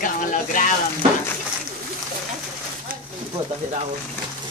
¿Cómo lo graban, man? Puta, mira, vos.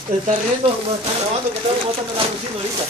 Está riendo, no está grabando, que tengo que botarme la rutina ahorita.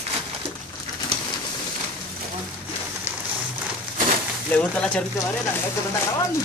Le gusta la charrita de arena, mira que me está grabando.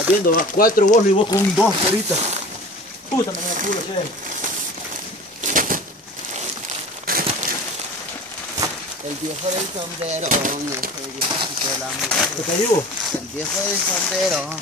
Estás viendo, va cuatro bolos y vos con un dos ahorita. Puta, me da culo, che. El viejo del sombrero, el viejo de la mujer. ¿Qué te digo? El viejo del sombrero.